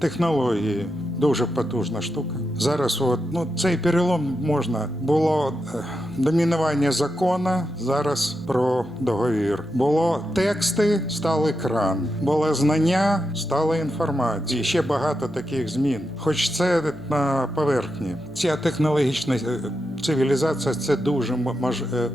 технології дуже потужна штука. Зараз от, ну, цей перелом можна. Було е, домінування закона, зараз про договір. Було тексти, став екран. Було знання, стала інформація. І ще багато таких змін. Хоч це на поверхні. Ця технологічна е, цивілізація це дуже мож, е,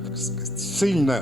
сильна.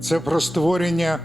Це про створення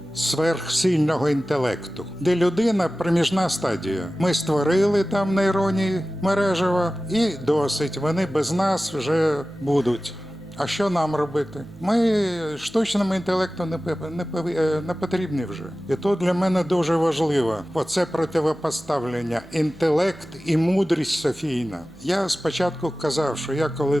сверхсильного інтелекту, де людина проміжна стадія. Ми створили там нейронні мережева, і досить. Вони без нас вже будуть. А що нам робити? Ми штучному інтелекту не, не, е, не потрібні вже. І тут для мене дуже важливо оце противопоставлення інтелект і мудрість Софійна. Я спочатку казав, що я коли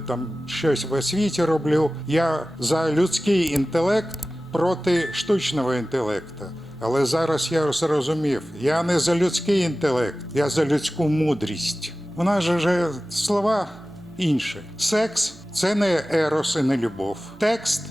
там щось в освіті роблю, я за людський інтелект проти штучного інтелекту. Але зараз я зрозумів, я не за людський інтелект, я за людську мудрість. У нас же вже слова інші. Секс це не ерос і не любов. Текст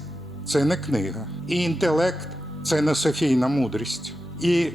це не книга. І інтелект це не Софійна мудрість. І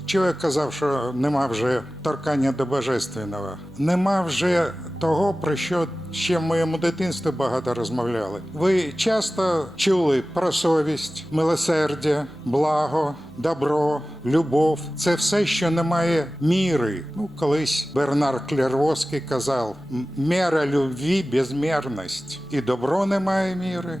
я казав, що нема вже торкання до божественного? Нема вже того, про що ще в моєму дитинстві багато розмовляли. Ви часто чули про совість, милосердя, благо, добро, любов. Це все, що не має міри. Ну, колись Бернар Клервоский казав: «М- мера любві безмірність. І добро не має міри,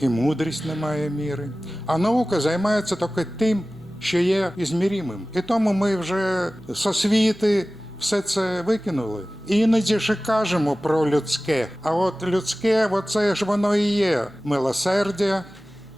і мудрість не має міри. А наука займається тільки тим, що є ізмірімим. І тому ми вже з освіти все це викинули. І іноді ж кажемо про людське. А от людське, оце ж воно і є милосердя,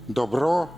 добро,